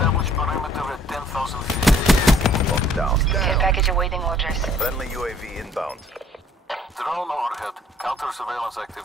10,000 feet. Locked down. Care package awaiting orders. Friendly UAV inbound. Drone overhead. Counter surveillance active.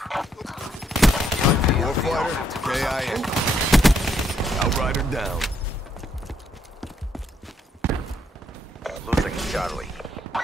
UAV Warfighter, KIA. Outrider down. Losing Charlie.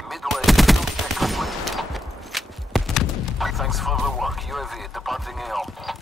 Midway, field check complete. Thanks for the work. UAV departing AO.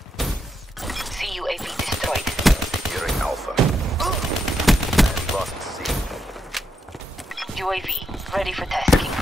UAV ready for tasking.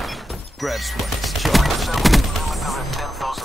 Grab spikes. Charge. Mm. Perimeter at 10,000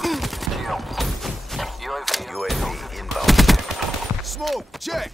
UAV UAV inbound. Smoke. Check.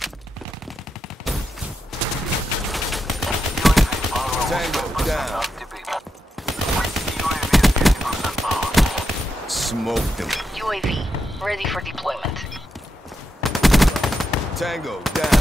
Tango, down. RTB. UAV at 50% power. Smoke them. UAV ready for deployment. Tango down.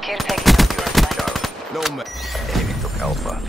Care package on Securing standby. Charlie. No man. Enemy took Alpha.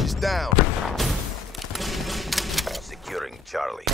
He's down. Securing Charlie.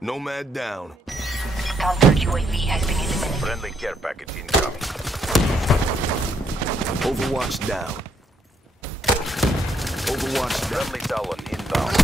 Nomad down. Counter UAV has been eliminated. Friendly care package incoming. Overwatch down. Overwatch down. Friendly Talon inbound.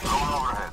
Drone overhead.